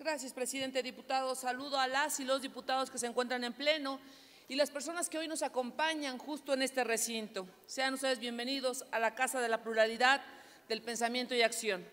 Gracias, presidente. Diputados, saludo a las y los diputados que se encuentran en pleno y las personas que hoy nos acompañan justo en este recinto. Sean ustedes bienvenidos a la Casa de la Pluralidad del Pensamiento y Acción.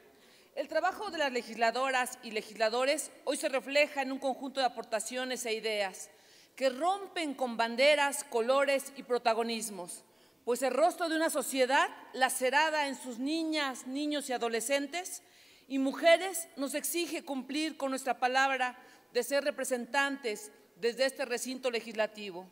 El trabajo de las legisladoras y legisladores hoy se refleja en un conjunto de aportaciones e ideas que rompen con banderas, colores y protagonismos, pues el rostro de una sociedad lacerada en sus niñas, niños y adolescentes y mujeres nos exige cumplir con nuestra palabra de ser representantes desde este recinto legislativo.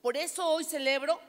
Por eso hoy celebro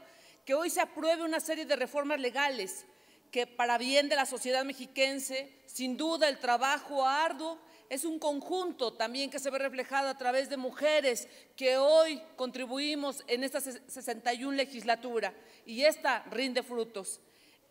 que hoy se apruebe una serie de reformas legales que para bien de la sociedad mexiquense, sin duda el trabajo arduo es un conjunto también que se ve reflejado a través de mujeres que hoy contribuimos en esta 61 legislatura y esta rinde frutos.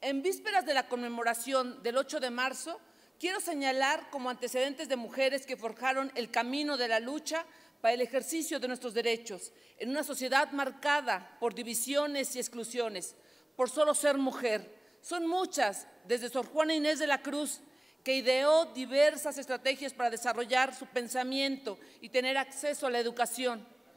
En vísperas de la conmemoración del 8 de marzo, quiero señalar como antecedentes de mujeres que forjaron el camino de la lucha para el ejercicio de nuestros derechos en una sociedad marcada por divisiones y exclusiones, por solo ser mujer. Son muchas, desde Sor Juana Inés de la Cruz, que ideó diversas estrategias para desarrollar su pensamiento y tener acceso a la educación.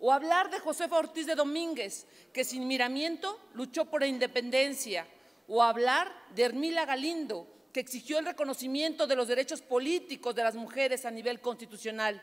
O hablar de Josefa Ortiz de Domínguez, que sin miramiento luchó por la independencia. O hablar de Hermila Galindo, que exigió el reconocimiento de los derechos políticos de las mujeres a nivel constitucional,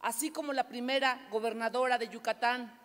así como la primera gobernadora de Yucatán,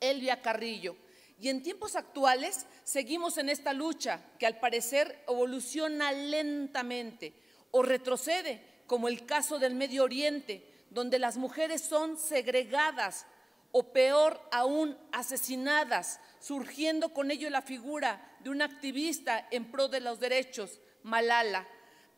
Elvia Carrillo. Y en tiempos actuales seguimos en esta lucha que al parecer evoluciona lentamente, o retrocede, como el caso del Medio Oriente, donde las mujeres son segregadas o peor aún asesinadas, surgiendo con ello la figura de una activista en pro de los derechos, Malala,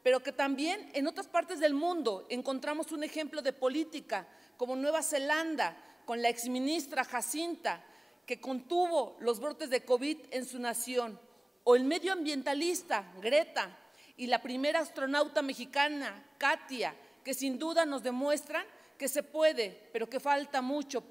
pero que también en otras partes del mundo encontramos un ejemplo de política, como Nueva Zelanda, con la exministra Jacinta, que contuvo los brotes de COVID en su nación, o el medioambientalista Greta, y la primera astronauta mexicana, Katia, que sin duda nos demuestran que se puede, pero que falta mucho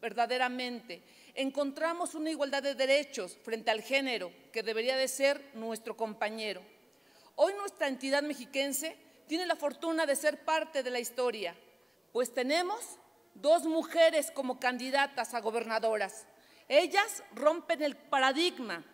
verdaderamente. Encontramos una igualdad de derechos frente al género que debería de ser nuestro compañero. Hoy nuestra entidad mexiquense tiene la fortuna de ser parte de la historia, pues tenemos dos mujeres como candidatas a gobernadoras. Ellas rompen el paradigma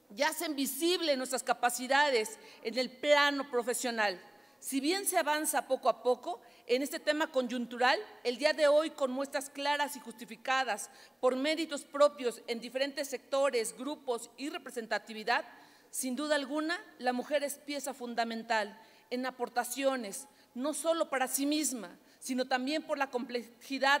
ya hacen visible nuestras capacidades en el plano profesional. Si bien se avanza poco a poco en este tema coyuntural, el día de hoy con muestras claras y justificadas por méritos propios en diferentes sectores, grupos y representatividad, sin duda alguna, la mujer es pieza fundamental en aportaciones, no solo para sí misma, sino también por la complejidad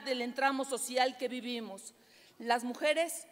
del entramo social que vivimos. Las mujeres,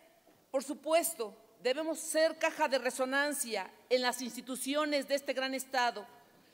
por supuesto, Debemos ser caja de resonancia en las instituciones de este gran Estado.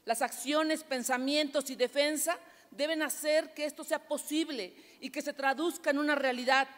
Las acciones, pensamientos y defensa deben hacer que esto sea posible y que se traduzca en una realidad.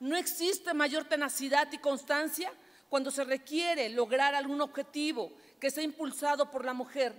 No existe mayor tenacidad y constancia cuando se requiere lograr algún objetivo que sea impulsado por la mujer.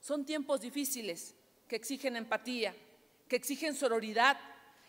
Son tiempos difíciles que exigen empatía, que exigen sororidad,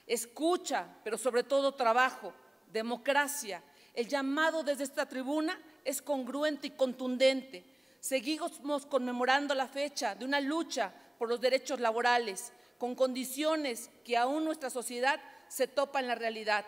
escucha, pero sobre todo trabajo, democracia, el llamado desde esta tribuna es congruente y contundente. Seguimos conmemorando la fecha de una lucha por los derechos laborales, con condiciones que aún nuestra sociedad se topa en la realidad.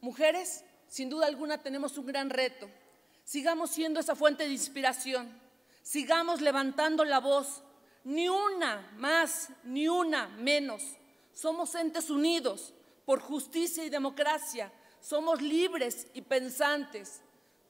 Mujeres, sin duda alguna tenemos un gran reto. Sigamos siendo esa fuente de inspiración. Sigamos levantando la voz. Ni una más, ni una menos. Somos entes unidos por justicia y democracia somos libres y pensantes.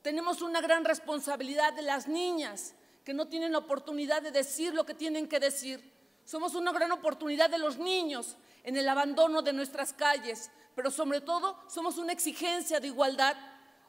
Tenemos una gran responsabilidad de las niñas que no tienen la oportunidad de decir lo que tienen que decir. Somos una gran oportunidad de los niños en el abandono de nuestras calles, pero sobre todo somos una exigencia de igualdad.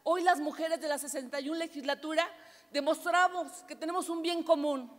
Hoy las mujeres de la 61 legislatura demostramos que tenemos un bien común,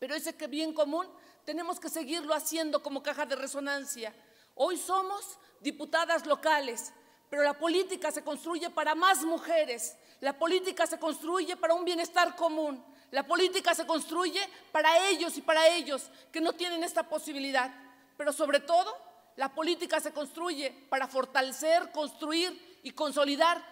pero ese bien común tenemos que seguirlo haciendo como caja de resonancia. Hoy somos diputadas locales, pero la política se construye para más mujeres, la política se construye para un bienestar común, la política se construye para ellos y para ellos que no tienen esta posibilidad, pero sobre todo la política se construye para fortalecer, construir y consolidar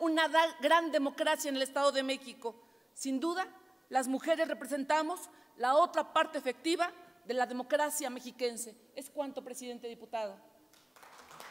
una gran democracia en el Estado de México. Sin duda, las mujeres representamos la otra parte efectiva de la democracia mexiquense. ¿Es cuánto, presidente diputado?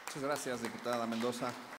Muchas gracias, diputada Mendoza.